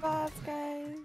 VODs, guys.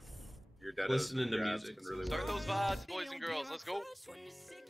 Your dead Listening to music. It's really Start well. those vibes, boys and girls. Let's go.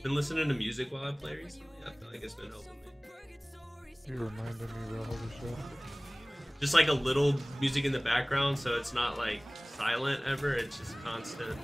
Been listening to music while I play recently. I feel like it's been helping me. You reminded me of the whole show. Just like a little music in the background, so it's not like silent ever. It's just constant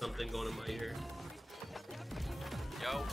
something going in my ear. Yo.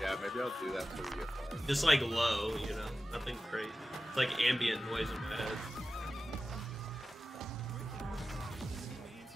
Yeah, maybe I'll do that until we get far. Just like low, you know, nothing crazy. It's like ambient noise in my head.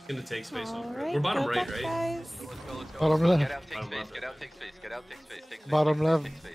Gonna take space over. Alright, We're bottom good right, luck, right? guys. Let's go, let's go. Bottom left. Get out, take Bottom space. left. Get out, take space. Get out, take space. Take space. Bottom take left. Take space.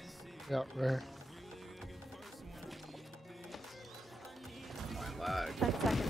Yeah, right here. My lag. 10 seconds.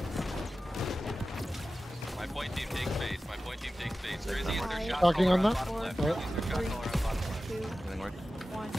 My point team takes space. My point team takes space. Grizzy is their Five, shot Talking on that? bottom left. What? Grizzy's their shot Three. caller on bottom left. Two, Everything work? one.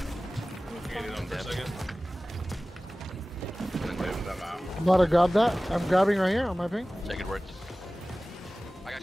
Get it on for a second. And then them out. I'm about to grab that. I'm grabbing right here on my ping. Check it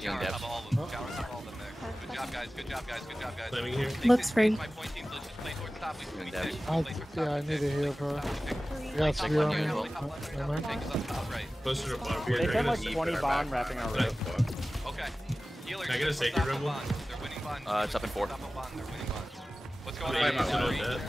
worked. I got Young shower on top depth. all of them. Oh. Shower on top of all of them there. Good job, guys. Good job, guys. Good job, guys. Slamming here. Looks free. space. My point team, let's just play towards top. We, we Young take. depth. I- yeah. I need a heal Play for towards top. We take. Three. Yeah, Take spear one on here, me. play top left, right Never now. mind. Take us on. Closer to bottom. They Can I have get like 20 our bond wrapping line. our That's rope. Okay. Healers. Can I get a stop sacred rebel? They're winning bond. Uh, it's up in four. Stop on bond. They're winning bond. What's going I'm on? playing my Grizzy? own dead.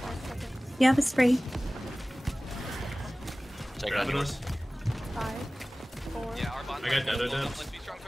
Five seconds. Yeah, it's free. Check it on yours. Five, four, Yeah, our bond. I got right, Dedo hold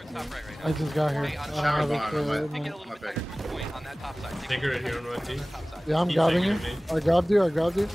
on, depth. Let's be strong towards top right right now. I just got here. Hey, on I shower have bottom, it I'm Take it a my- little bit tighter towards point on that top side. Take Take her it here on right on team. that top side. Yeah, I'm Keep grabbing you. me. I grabbed you. I grabbed you.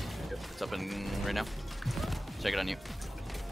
It's up in right now. Check it on you.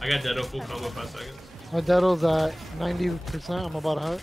I got Dedo full combo five seconds. My Dedo's at 90%. I'm about to have it.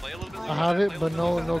Play a little bit I have it, but little no- bit no lower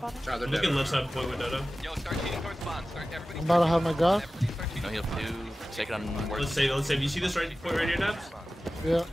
Respawn. Try I'm looking left side point with Dedo. Yo, start cheating towards bond. Start everybody. I'm about to have my cheating towards god. bond. Everybody start cheating No heal towards two. Check it on work. Let's say, let's say, you see this right point right here, Dabs? bond. Yeah.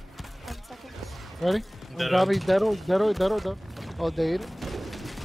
10. Ready? I'm Dedo. grabbing Dedo. Dedo. Dedo. Dedo. Oh, they ate it.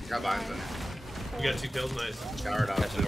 Got vines in. You got two kills, nice. Showered out. Gotcha.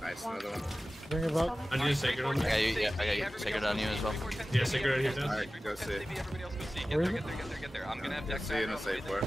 Nice, another one. Bring it back. I need a sacred on I got you. Yeah, I got you. Check it on you as well. Yeah, sacred right here, Dabs. Alright, go see. Everybody else go see. Get Where there, is get there, get there, get there. I'm gonna have Dex see in back the up, safe wait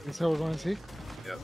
word. This is how we're going to see. Yep.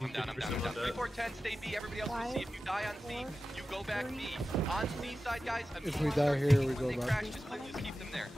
I'm down, I'm down, I'm down. 3, 4, 10, stay B, everybody else go C. If you die on C, you go back B. On C side, guys, I'm If we die here, we go back. crash, just, just keep them there.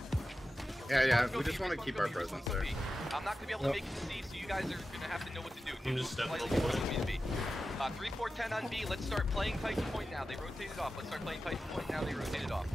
Yeah, yeah. We just want to keep our presence there. B. I'm not gonna be able to make it to C, so you guys are gonna have to know what to do. I'm just stepping Slightly over before point. me to B. Uh, 3, 4, 10 on B. Let's start playing Titan Point now. They rotated off. Let's start playing Titan Point now. They rotated off.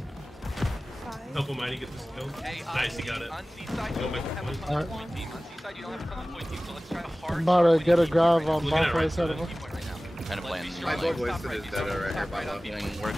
Five. Help Almighty get this kill. Hey, Nice, he got it. On C side, you Go don't back have to a point. ton of Alright. point team. On C side, you don't have a ton of point team, so let's try to hard. I'm about to get a grab on Looking bot right right side side. of right now. us. Key point right now. Kind of Let's playing. My strong. gold Top wasted right, is dead right here, by the on B. Healing work.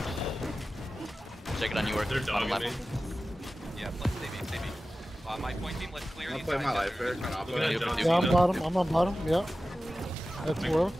Check it on you work. They're dogging me. Yeah, play, stay B, stay B. Uh, my point team, let's clear I'll these play guys my out. life They're- here. they're I'll trying play to- John. Yeah, I'm bottom. I'm on bottom. Yeah. That's Three, world.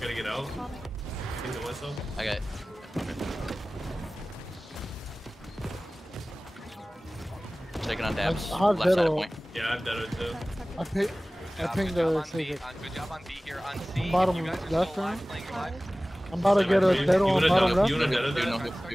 Gotta get out. Respawn. Myself. I got. Check it on dabs. I'm, Left side of point. Yeah, I have Dedo too. I pick. I pinged good the job on B, Good job on B here on C. I'm bottom You guys are left still round. I'm about to get a You Dedo on bottom left. You wanna Dedo Do that?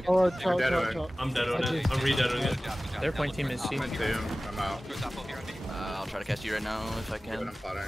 no- Or You're chop, dead on. chop. I'm Dedo I it. I'm re-Dedoing Good it. job, good job. Their point team is quick. C. I'm doom. I'm out. Goes up here on B. Uh, I'll try to cast you right now if I can. I'm potting.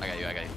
I got you. I got you.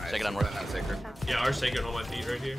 Nice. Check it on work. That sacred. Yeah, our sacred on my feet right here.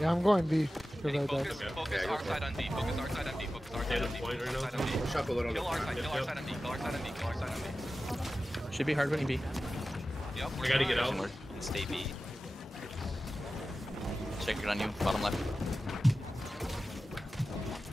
Yeah, I'm going B because Hey, I focus, focus Yeah, go our side on B. Focus our side on B. Focus our side on B. Focus now. our side on B. Push up a little Kill bit. our side. Kill our side on B. Kill our side on B. Kill our side on B. Should be hard winning B. Yep. we're I gotta get trying. out. Work. Stay B. Check it on you. Bottom left.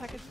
10 seconds.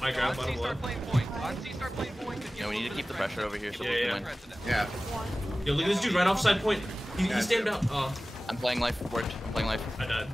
My On grab C, bottom start left. playing point. On C, start playing point. Yeah, we need to keep the pressure over here so Yeah, we yeah. can win. Yeah. One. Yo, look at this dude right offside point. He, he Yeah, stamped out. Oh, I'm playing life. Worked. I'm playing life. I died.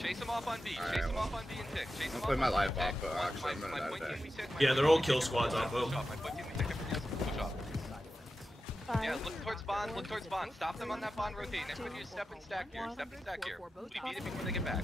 Chase him off on B. Alright, Chase him well. off on B and tick. Chase him I'll off on my life off, but My- I'm gonna die point today. team, we tick. Yeah, they're all kill we tick. squads off Push of. off. My point team, we tick. Everybody else push off. Five. Yeah, look towards Bond. Look towards Bond. Stop them on that Bond rotate. Everybody just step and stack here. Step and stack here. We beat it before they get back.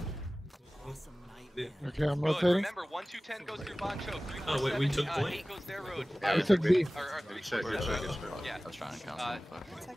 Yeah. Okay, I'm Road, rotating. Remember, one two ten goes through Boncho. Three, four, oh wait, we took uh, point. Eight goes their road. Yeah, we took B. Yeah. I was trying to count. Uh,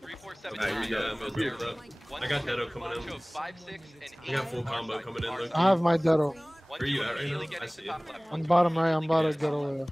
three, four, seven, okay, nine. Yeah, most up. I got Dedo coming in. Five, six, and eight. I got full combo coming in. Loki. I have my Dedo. Where are you at right now? I see you. On bottom right, I'm about to Dedo.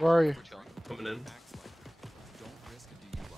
Where are you? Coming in.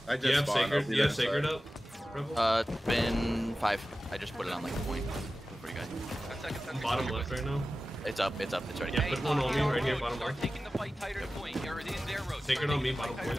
I just you have Sacred, Do you have sacred up? Rebel? Uh, been five. I just put it on like a point for you guys. Bottom left right now. It's up, it's up, it's ready. Yeah, hey, one on me right road. here, bottom left. taking the fight tighter yep. point, in their road. Take it on me, bottom point.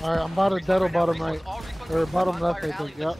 Alright, I'm about to dead or bottom right. Or bottom left, I think, Yeah.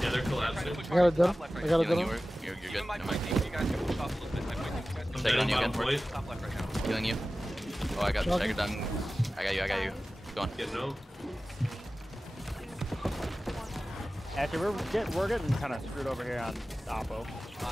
Yeah, they're collapsing. I got a dead I got a dead You're good. I'm dead on bottom point. Healing you. Oh, I got, I got you, I got you. I got you, I got you. Go on. Get no. Actually, we're, get, we're getting kind of screwed over here on Oppo. On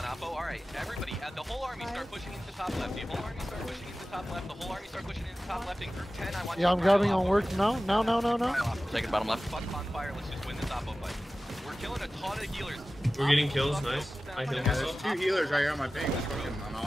Oppo? Alright, everybody, uh, the whole army start pushing into top left. The whole army start pushing into top left. The whole army start pushing into top left. In group 10, I want Yeah, I'm grabbing on work. No, no, no, no, no. Second bottom left. Fuck on fire. Let's just win this Oppo fight. We're killing a ton of healers. We're getting kills, nice. I healed myself. There's two healers right here on my ping.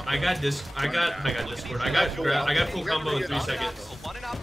I got this. I got. I got Discord. I got. I got full combo in three seconds.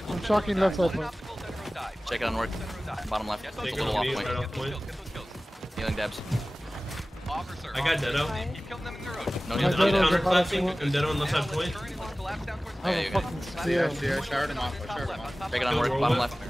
I'm shocking left side. Check it on work. Bottom left. Yeah, It's a little off point. Healing Debs. Officer, I got Deado. Keep killing them in their own. No need to counter clapping. I'm Deado unless I have point. Oh, yeah, you can. Yeah, yeah, I showered him off. I showered him off. Take it on work, bottom left.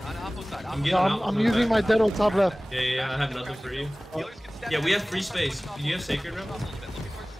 I'm, getting no, I'm, I'm using my Deado top left. Yeah, yeah, yeah, I have nothing for you. Oh. Yeah, we have free space. Do you have Sacred Rebel?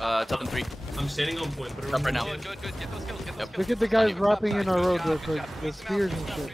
Uh, top up three. I'm standing on point. Put it up right now. Yep. Look at the guys wrapping in our road real quick. The spears and shit.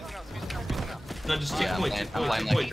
No, just take points. Take points. Take points.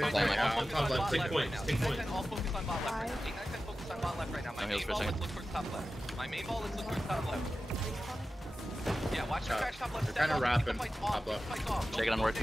Take points. Take points. All focus on bot left. Ignite that focus on bot left right now. My main ball is look towards top left. My main ball is look towards top left. Yeah, watch your crash top left. They're trying to wrap and top left. Take it onward.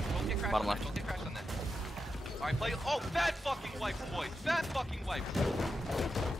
Bottom left. Don't get crashed on that. Alright, play. Oh, bad fucking wife, boy. Bad fucking wife.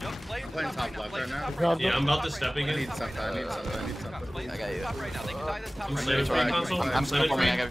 Yep, play I'm playing top, top left right. Right now. Yeah, I'm about to step again. I need something. I need something. I need something. I got you. Right now. They can die. I'm still for. I got.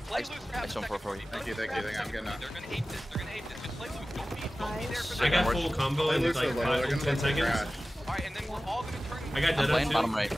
For you. Thank you. Thank you. I'm. They're gonna hate this. They're gonna hate this. Just play Don't be. Don't be there for. I got full combo in like five, ten seconds. Alright, and then we're all gonna turn. I got dead. I'm playing bottom right.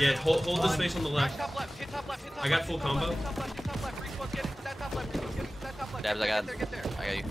Yeah, hold, hold the space on the left. Top left, hit top left, hit top I got full top combo. Left, top left, hit top left, respawn's getting to that top left, respawn's getting to that top left. Dabs, I got, there, get there. I got you.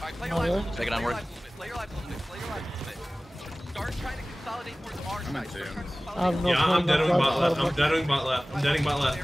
Alright, play your lives a little bit, play your lives a little bit, play your lives a little bit, play your lives a little bit. Start trying to consolidate towards our side. I'm at two. Yeah, I'm deading bot left, I'm deading bot left, I'm deading bot left.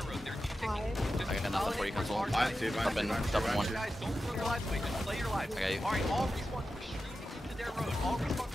I got nothing for you, console. I'm two, I'm in, I'm in one. Guys, don't throw your lives away, just play your lives. I got you. Alright, all respawns, are shooting into their road, all respawns.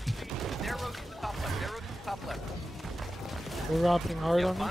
We're robbing hard Yo, on them.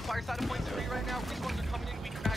point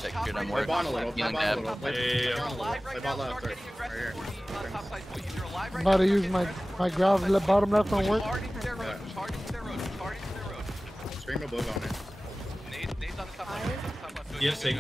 Check top right now. Bot a little. Bot a I'm about to use my my grav bottom left on work. Hard into Scream a on it. Nate, Nate's on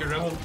rebel.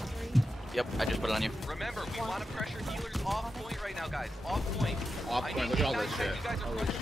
Yep, I just put it on you. Remember, we want to pressure healers off point right now, guys. Off point. Off point. Look at all this shit. You guys are pushing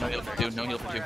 no heal for two. No heal for two.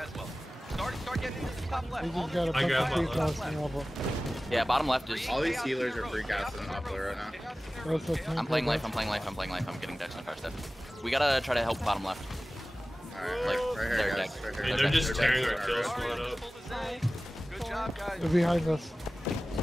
Start, start getting into the top left. Got I got. Yeah, bottom left is. All these healers are free cast and lava right now. I'm playing life, I'm playing life, I'm playing life. I'm getting decks in the first step. We gotta try to help bottom left. Alright, like, right here, their deck. Right here. They're, just tearing our kill squad up. Good job, guys. They're behind us.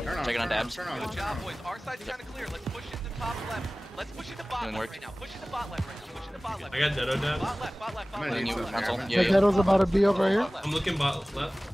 Turn on, Taking on dabs. Turn on, turn on. Good job, boys. Our side's kinda clear. Let's push into top left. Let's push it to bot left right now. Push it to bot left right now. Push it to bot left. I got Dedo down. Bot left, bot left, bot left. Bot left. Console. Yeah, yeah. Dedo's about to be over here. I'm looking bot left.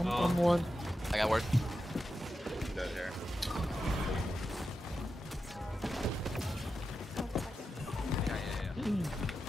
I'm, um, I'm one. I got work. Dead here.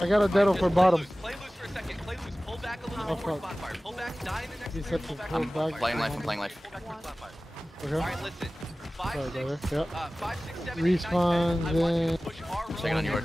I got a Dedo for bottom. Play loose for a second. Play loose. Pull back a little bit more. Pull back. Die in the next player. Pull back. I'm playing life. I'm playing life. Okay. Alright, listen. Five, Sorry, six, brother. Yep. Uh, five, six, seven, Respawn, nine, then... Checking on York.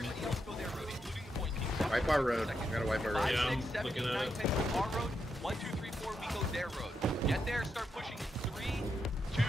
Wipe our road. We gotta wipe our road. Yeah, I'm looking at it. Our road. One, two, three, four, we go their road. Get there, start pushing. Three, two,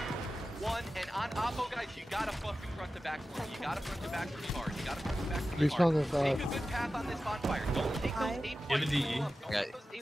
one, and on Oppo, guys, you gotta fucking front the back for You gotta front the back pretty hard. You gotta front the back pretty Respawn hard. Respawn is, uh... Take a good path on this bonfire. Don't take those eight points. Give a DE.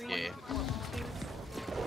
Yeah.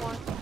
One.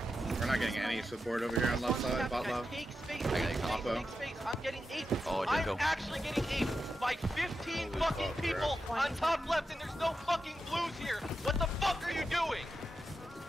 We're not getting any support over here on left side, bot left. Fake space, fake space. I'm getting eight. Oh, I'm go. actually getting eight. by 15 Holy fucking fuck, people bro. on top left, and there's no fucking blues here. What the fuck are you doing?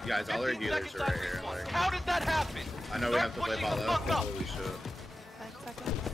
You guys, all our dealers are right here. Like, How did that happen? I know Start we have to play ball left, but holy shit. Five seconds.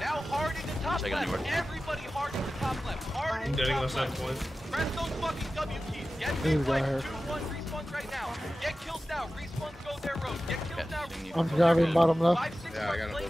Now hard top Check left. Anywhere. Everybody hard into top left. Hard into top left. left. Press those fucking W keys. Get big flex. 2-1 respawns right now. Get kills now. Respawns go their road. Get kills now. I'm driving bottom left. Five, six, yeah, I gotta go.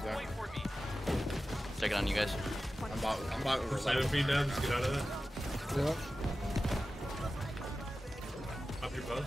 Check it on you guys. I'm about, I'm about to Simon get out of Up your bus.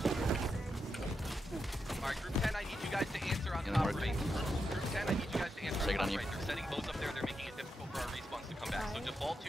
Alright, group 10, I need you guys to answer on the top right. Group 10, I need you guys to answer Check on top right. They're setting up there, they're making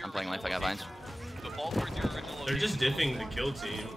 I'm playing life, I got vines. They're just dipping the kill team.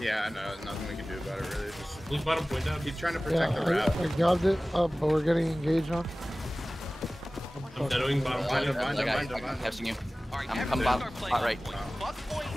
Yeah, I know. Nothing we can do about it, really. Just Who's bottom point down? He's trying to protect yeah, the wrap. I, I grabbed it up, but we're getting engaged on. I'm, I'm shadowing bottom point. Mind, mind, mind, mind, mind. Catching you. Right, I'm coming bottom, bot right. Bot point.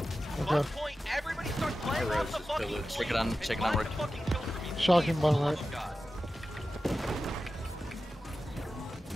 Okay. Bot point. Everybody start playing off the fucking point. Check it on, check it on, Shocking bottom right.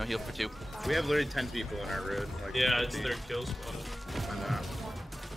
No heal for two. We have literally 10 people in our road. Like yeah, 50. it's their kill spot. I know.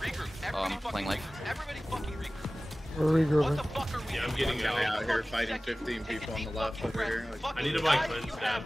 Regroup. Um, playing life. Everybody fucking regroup. We're regrouping. What the fuck are we yeah, I'm getting out, out here fighting 15 people on the left over here. Like, I need to buy cleanse now.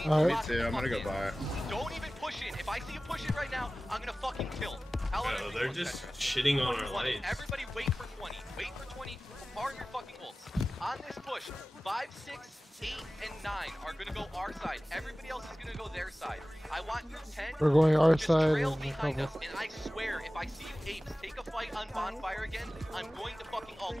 Right. Me too, I'm gonna go buy it. Don't even push it. If I see you push it right now, I'm gonna fucking kill. How Yo, they're just that? shitting on our lights. Everybody wait for 20. Wait for 20. Farm your fucking wolves. On this push, 5, 6, eight and nine are gonna go our side. Everybody else is gonna go their side. I want you ten. We're going our side. Trail behind us, and I swear, if I see you apes take a fight on bonfire again, I'm going to fucking ult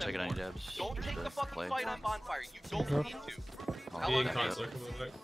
them. Don't take the fucking play. fight on bonfire. You don't okay. need to. How long is it?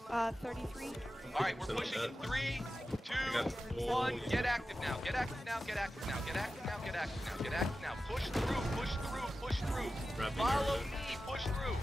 Uh, 33. Alright, we're pushing in 3, get active now, get active now, get active now, get active now, get active now, get active now, push through, push through, push through, follow me, push through.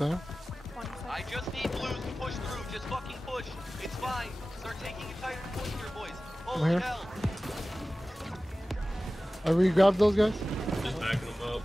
I just need blues to push through. Just fucking push. It's fine. Start taking entire push here, boys. Holy Where? hell. Ah, are we grab those guys? Just backing them up.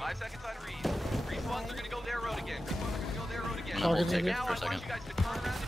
Five seconds on are gonna go their road again. Are gonna go their road again. Now I want you guys to turn around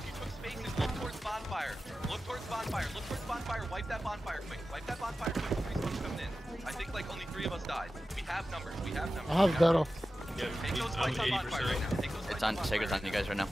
bonfire. Look towards bonfire. Look towards bonfire. Wipe that bonfire quick. Wipe that bonfire quick. Three smoke's coming in. I think like only three of us died. We have numbers. We have numbers. I have battle. Yeah, Take those lights on bonfire right now. Take those it's on, on Sager's on you guys right now.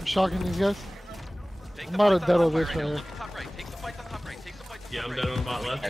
I'm shocking these guys. Take I'm out of dead over here. Yeah, I'm dead on bot left.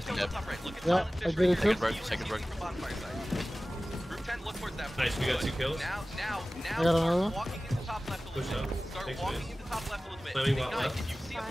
Yeah, I did it too. Second broke. Second broke look towards that. Nice, we got two kills. Now, now, now. I got another one. Push bit. Up. Start Thanks, walking into top left a little bit. Left.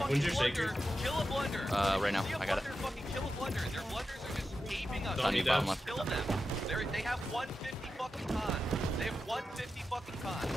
When's your shaker? kill a blunder. Uh, right now, I got it. Fucking kill a blunder. Their blunders are just gaping up. Don't need bottom left. Kill them. They're, they have 150 fucking con. They have 150 fucking con.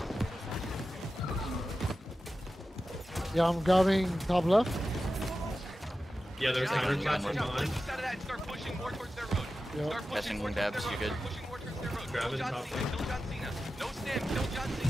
Yeah, I'm grabbing top left. Yeah, there's counter class on mine. Start pushing more towards their road. Yep. Start pushing more towards their road. Start pushing more.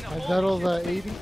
I've got all the 80.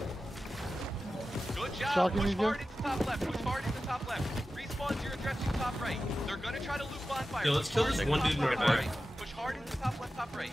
Good job. Shocking Push hard into top left. Push hard into top left. Respawns your addressing top right. They're gonna try to loop on fire. Yo, let's kill this one dude in right back. Push hard into top left, top right.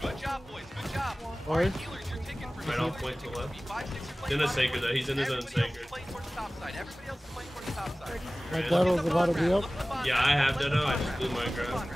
Good job, boys. Good job. Alright. Healers, you're taking from Right on point to left. He's in the sacred though. He's in his own sacred. Everybody else is playing towards the top side. Right, Dotto's about to be up. Yeah, I have Dodo. I just blew my grab.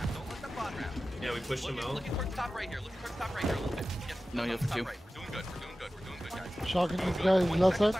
Yeah, we pushed look, him out. Looking towards the top right here. Looking towards the top right here a little bit. Yes. No, you have to. Right. We're doing good. We're doing good. We're doing good, guys. Shocking this guy is left side.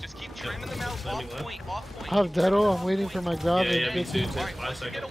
Just keep trimming them out. Off point. Off point. I have Dero. I'm waiting for my grab. Yeah, yeah, me too. Take five seconds.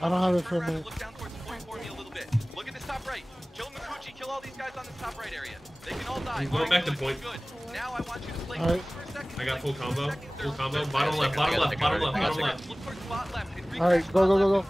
I don't have it for a minute. Look down towards the point for me a little bit. Look at this top right. Kill Makuchi. Kill all these guys on this top right area. They can all die. I'm going back to point. Good. Now I want you to play all right. for a second. I got full combo. Full combo. Bottom left. Bottom left. Bottom left. Bottom left. All right, go, go, go, go.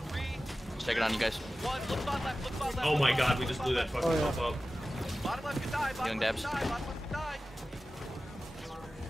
Check it on you guys. One, flip spot left, flip spot left. Oh my god, we just blew that fucking oh, up. Bottom left could die, bottom left could die, bottom left could die.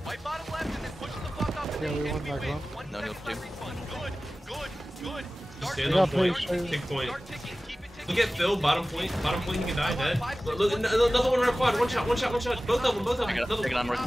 Right bottom left and then push the fuck up and then we, win. No, no, left respawn. Good, good, good. Stand on point, kick point. Look at Phil, bottom point, bottom point, he can die dead. Look, look, another one in quad, one shot, one shot, one shot. Both of them, both of them. I got it on.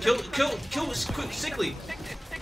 Kill, kill, kill, quick, sickly.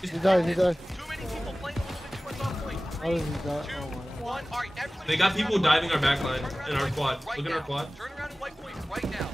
He died, he died. Too many people playing a little bit too off point. How does he die? Oh my one. All right, they got people diving our backline and our quad. Right Look at our quad. Turn around and white points right now.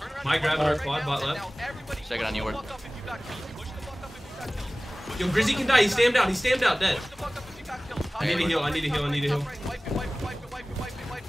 Turn around My grab right our quad, bot left. Check it on your Yo, Grizzy can die. He's stamped out. He's stamped out, dead. I need a heal. I need a heal. I need a heal.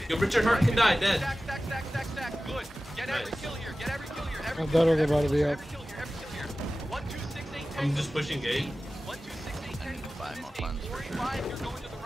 Yo, Richard Hart can die, dead. I'm better over about to be up. I'm just pushing gate. One, two, six, eight, ten, five more plans for sure.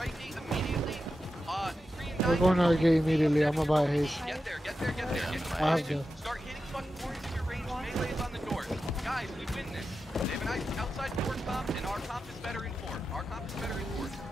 We're going to gate immediately. I'm gonna buy haste. Get there, get there, get there. Get there. I have to. Start hitting fucking in your range. Melee is on the door. Guys, we win this. They have nice outside comp, and our comp is better in. Our comp is better in.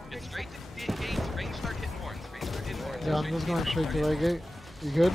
Get straight to the. Range start hitting horns. Range start hitting horns. Yeah, I'm just going straight to the gate. You good?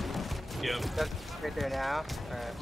Yep. That's right there now. Alright.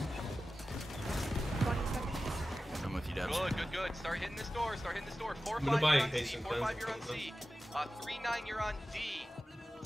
I'm with you, Debs. Good, good, good. Start hitting this door. Start hitting this door. 4-5, you're on C. 4-5, you're on C. 3-9, you're on D.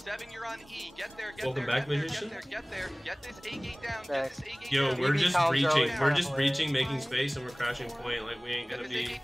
Seven, you're on E. Get there, get Welcome there, back, get magician. There, get there, get there. Get this A gate down, get this A gate Yo, down. we're just breaching. We're just breaching, making space, and we're crashing point. Like, we ain't gonna be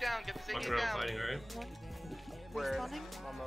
fucking around down. fighting, alright?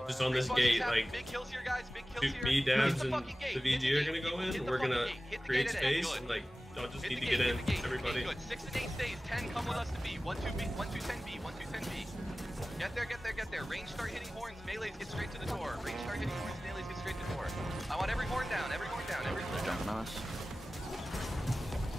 Just on this gate, like, big kills here, guys. Big kills here. me, Dabs, and the VG are gonna go in. We're gonna create space and, like, I just hit need to gate, get in, everybody. Good. Six and eight stays. Ten, come with us to B. One, two, B. One, two, ten, B. One, two, ten, B. Get there, get there, get there. Range start hitting horns. Melees get straight to the door. Range start hitting horns. Melees get straight to the door. I want every horn down. Every horn down. Every horn down. Us.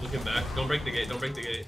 Looking back. Don't break the gate. Don't break the gate.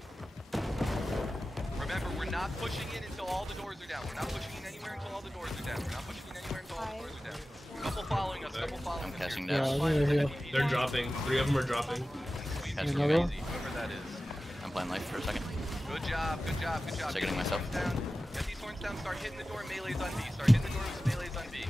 Remember, we're not pushing in until all the doors are down. We're not pushing in anywhere until all the doors are down. We're not pushing in anywhere until all the doors are down. Couple following us. Couple following I'm us. Catching yeah, They're dropping. Three of them are dropping. That's crazy. Whoever that is. I'm playing life for a second. Good job, good job, good job. Checking myself. Down. Get these horns down, start hitting the door, melee's on B. Start hitting the door, melee's on B.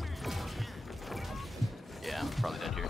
Yeah, I'm probably dead here.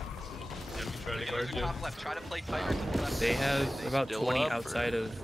They have about 20 outside or? of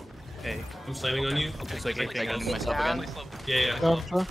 A. I'm slamming okay. on you. Okay. Just like okay. anything on myself again. Yeah, yeah. Down, down.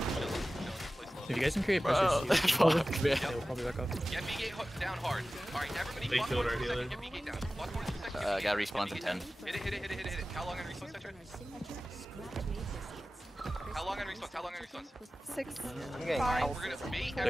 If you guys can create pressure, oh, fuck, They'll probably back up. Get B gate down hard. Alright, everybody, killed our healer. Get B gate down. Block horns uh, got respawns in 10. Hit it, hit it, hit it, hit it. How long on respawns, Tetra? How long on respawns? How long on respawns? Six. I'm getting five. We're gonna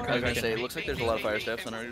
I was gonna say, it looks like there's a lot of fire steps on our.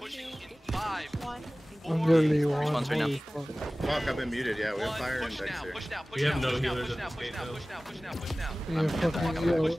Five. One. Response right now. Fuck, I've been muted. Yeah, we have fire and here. We have no healers at this gate, though.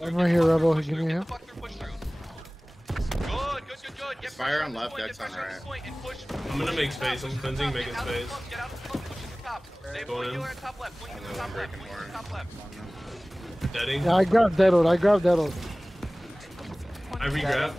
I'm right here, Rebel. Give me a hand. Good, good, good, good. Get fire on left, Dex on right. I'm gonna make space. I'm cleansing, making space. Deading. Yeah, I grabbed that old. I grabbed that old. I regrab.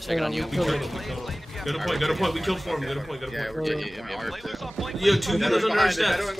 Checking on you. Go to point, go to point, we killed for him, go to point, go to point. Yeah, yeah, yeah. Yo, two healers under our steps.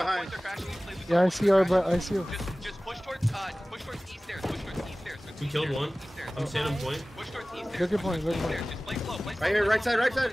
Yeah, I see our, but I see him. Just push towards, uh, push towards east push towards east. We killed one. I'm standing point. Push towards east point, point. Right here, right side, right side.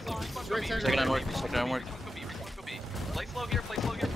Right side. Checking on work, checking on work. Here, here.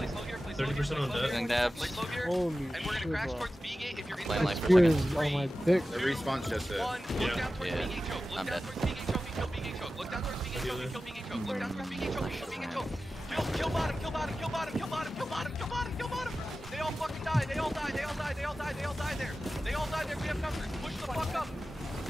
30% on death. Getting dabs. Holy and we're gonna crash towards B gate if you're inside. life for a second. Oh my dick. The respawn's just it. One, look yeah. down towards yeah. B gate choke. Look I'm down towards B gate choke. Kill B gate choke. Look down towards B gate choke. Kill B gate choke. Look down towards B gate choke. Kill B gate choke. Kill, kill bottom, kill bottom, kill bottom, kill bottom, kill bottom, kill bottom, kill bottom. They all fucking die. They all die. They all die. They all die. They all die there. They all die there. We have cover. Push the fuck up.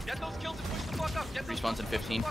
Get those kills and push the fuck up. Get those Respawn's at 15.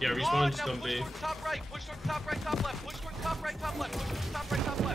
Yeah, respawn's gonna be. Push towards top right. Push towards top right, top left. Push towards top right, top left. Push towards top right, top left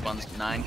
respawn's nine.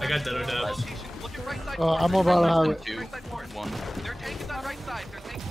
I got that odab. Uh, I'm about to on right side. Their tank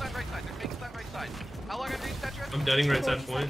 I'm deading right side point.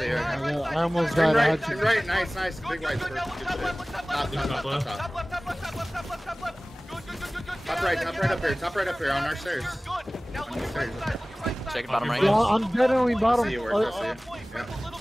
I almost died. Right, right, right, nice, nice. Big right. Top left, top left, top left. Top left, top left, top left, top left, top left. Good, good, good, good, good. Top right, top right up here. Top right up here on our stairs. Good. Now look at right side. Look at right side. Check bottom right. I'm dead bottom. See you, see you.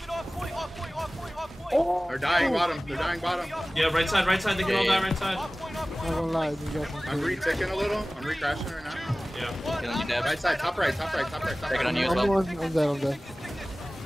They're dying bottom. They're dying bottom. Yeah, right side, right side. They can yeah. all die right side. I'm gonna lie. I'm re-ticking a little. I'm re-crashing right now. Yeah. Get on you, Deb. Right side, top right, top right, top right. Top Take it on you as well. I'm dead, I'm dead.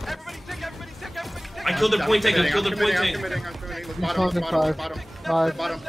Everybody tick, everybody tick, everybody tick. I killed their point tank, I killed their point tank. I'm committing, I'm committing. Look, bottom, look, bottom, look, bottom. Five. Bottom.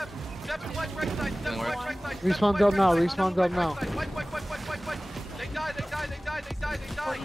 Respawn's up now, respawn's up now. They die, they die, they die, they die, they die.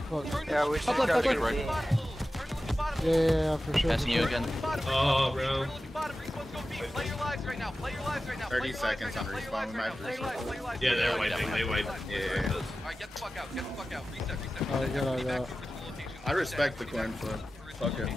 Yeah, we should go to right. Yeah, yeah, yeah, for sure. Passing you again. Oh, bro. 30 seconds on respawn. Yeah, they're wiping. They wipe. Yeah. yeah. Alright, get the fuck out. Get the fuck out. Reset, reset, oh, I respect the coin flip. Fuck it.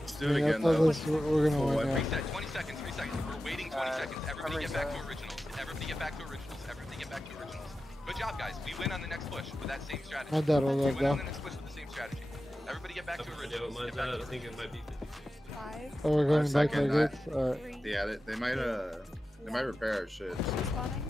Let's do it again, though. We're gonna win, Reset. 20 seconds. 3 seconds. We're waiting 20 seconds. Everybody get back to originals. Everybody get back to originals. Everybody get back to originals. Good job, guys. We win on the next push with that same strategy. All that, We win on the next push with the same strategy. Everybody get back to Yeah, originals. mine's Get back to I think it might be 50. Five, Oh, we're going back to second, the I- gates. Alright. Yeah, they, they might uh they might repair our shit. respawning.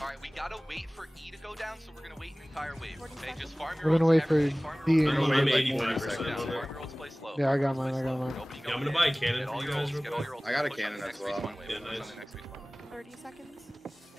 All right, we gotta wait for E to go down, so we're gonna wait an entire wave. Okay, just farm your We're gonna wait for everybody D your and ults. I'm, Wait, I'm like 40 seconds. Farm your ults, play slow. Yeah, I got mine, I got mine. Yeah, I'm gonna buy a cannon Get for all you guys real quick. I got a cannon as well. Yeah, nice. the next respawn. Thirty seconds.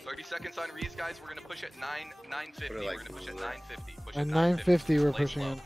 30 seconds on Reese, guys. We're gonna push at 9 950. Put it We're gonna push at 950. Push At at 950, we're pushing slow. in.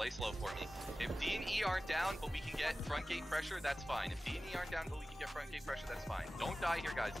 Play slow for me. If D and E aren't down, but we can get front gate pressure, that's fine. If D and E aren't down, but we can get front gate pressure, that's fine. Don't die here, guys.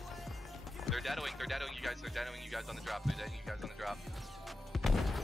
They're deadoing. They're deadoing you guys. They're deadoing you guys on the drop. They're deadoing you guys on the drop.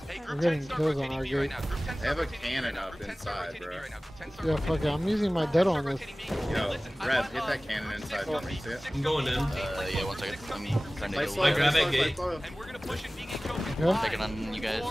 Hey, We're group 10 getting start kills on rotating our B right gate. now. Group 10 They start have a rotating B right cannon now. up Group 10 start inside, rotating B bro. right now. Group 10 start Yeah, rotating fuck it. B. I'm using my Group 10 dead start on this. rotating B. Yo, Listen, I Rev, want, hit uh, that cannon group inside six for me, group see it? six I'm going in. group Uh, six yeah, group one second. six I'm group trying to Play go. slow, Like, play grab slow, that play gate. slow. And we're gonna push in BK choke. Yeah. Taking on you guys.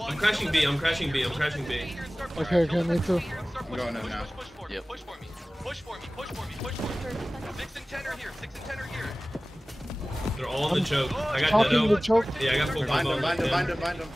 I'm crashing B, I'm crashing B, I'm crashing B. here and start Okay, pushing. okay, me too. here and start I'm going in now. push, push for me. Yep. Push for me. Push for me. Push for me. Push for me. Six and ten are here. Six and ten are here. They're all in the choke. I got Talking Dedo. to choke. Yeah, I got full Bind combo. him, bind him, bind him, bind him.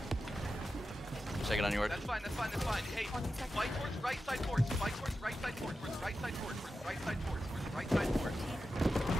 Second on your That's fine. That's fine. That's fine. Hey, Twenty seconds. fight towards right side force. Fight towards right side force. Towards right side force. Towards right side force. Towards right side force.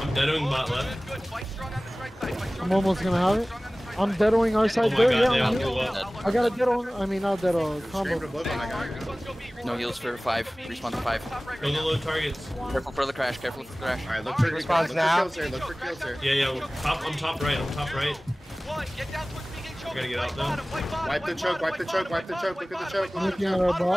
I'm deadoing bot left. good, good. Fight strong on this right side. Fight strong I'm on almost right gonna side. have it. Fight strong on this right I'm side. deadoing our side Oh it. there. God, Yeah, they I'm all here. blew up. I got a dead on. I mean, not dead uh, on. Combo. to blood on that guy. Response go B, No heals for five. Top Respawn to five. Top right Kill the low targets. Careful for the crash. Careful for the crash. Alright, look for Alright, look response for now. kills here, look for kills here. Yeah, yeah. we're Top, I'm top right. I'm top right. One, get down towards BK choke. gotta get White out though. bottom, white bottom, Wipe the choke, wipe the choke, wipe the choke, look at the choke. bottom, at bottom our bottom bot.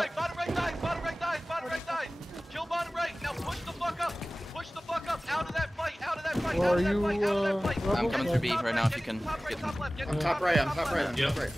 right, bottom right dies, bottom right dies, bottom right dies. Kill bottom right. Now push the fuck up. Push the fuck up. Out of that fight. Out of that fight. Well, out are of that you, fight. Out of uh, that fight. Rebel? I'm coming Get through B top right now, if you can top right, get top left, get I'm top top right, I'm top right, I'm Yep. top right.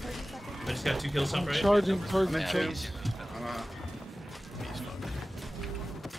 I just got two kills top right. Charging towards the Yeah, I'm, uh,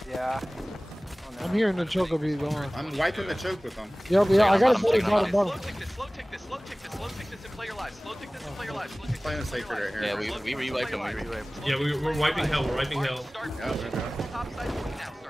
Yeah. Oh, I'm here in the choke. I'll be going. I'm wiping the choke with them. Yep, yeah, I got a Bottom, body, bottom, bottom, Slow tick this, slow tick this, slow tick this, slow tick this and play your lives. Slow tick this and play your lives. Slow tick this and play your lives. Yeah, we we rewiped him. We rewiped. him. Yeah, we, we're wiping hell. We're wiping hell. Start Yeah, pushing. we're good. Top side point now. Start I'm on a pushing. healer. Top side point I'm now. right there. Start I got pushing. Dedo. Top side point now. Five, Second on all work, top right. again. Four, They're alone up here. two, one. Respawns now. They can all die in hell. Respawns. I want Under their everyone- steps, they can all die. Don't buy, start running. Top left is huge, be And I careful want Yeah, they're of top respawning. left. crash down Be towards careful of top left, that's where they're Shocking crashing. now. Two, one. If you're alive inside, get to bottom. If you're alive inside, I'm get about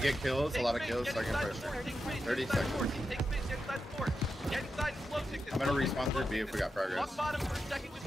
Walk bottom for a lot of kills, second,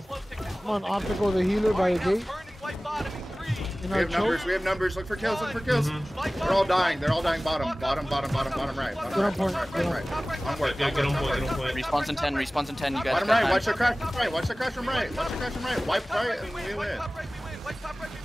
slow tick this. I'm on optical the healer by the Alright, now gate. turn and wipe bottom in three. In We have numbers, we have numbers, look for kills, look for kills. Mm-hmm. They're all dying, they're all dying bottom, bottom, bottom, bottom, bottom right, bottom the right, bottom right, bottom right. On board, Yeah, get on point, get on point. Response in 10. Response in 10. You guys Bottom right, watch the crash from right, watch the crash from right, watch the crash from right. Wipe right right, and we we win. win. Wipe top right, we win. Wipe top right, we win.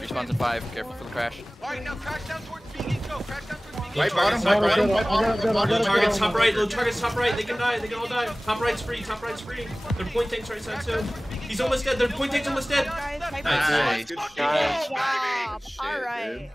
Wipe top right, we Respawn win. in 5. Careful for the crash. Alright, now crash down towards BG Joe. Crash down towards BG Wipe Joe. bottom, Top right. bottom, wipe I got bottom, it, I got it, wipe I Low got it. bottom. targets top right. Low targets top right. They can die. They can all die. Top right's free. Top right's free. Their point tank's right side too. He's almost dead. Their point tank's almost dead. Guys, my Nice. Good shit, Nice. Good shit, All dude.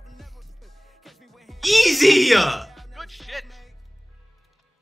Easy. Good shit.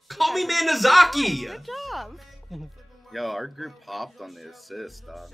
Call me Manazaki. Good job. Yo, our group popped on the assist, dog.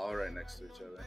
All right next to each other.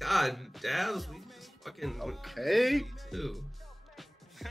God, Daz, we just fucking Okay. too.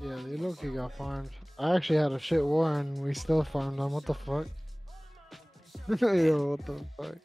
Yeah, they look got farmed. I actually had a shit war and we still farmed them. What the fuck? Yo, what the fuck?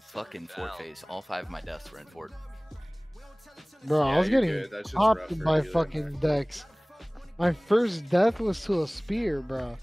Fucking fort phase. All five of my deaths were in fort. Bro, I was getting good. That's just popped by fucking man. decks. My first death was to a spear, bro.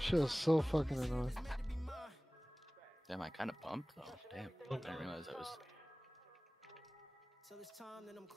Shit was so fucking annoying. Damn, I kind of bumped though. Damn, I didn't realize I was.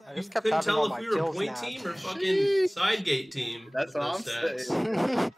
I You just kept couldn't tell if we were kills point now. team or fucking side gate team. That's with what I'm stats. saying.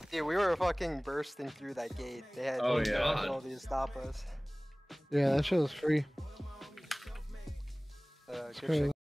Dude, we were fucking bursting through that gate. They had Oh, no yeah. ability to stop us. Yeah, that shit was free. Uh, good crazy. shit.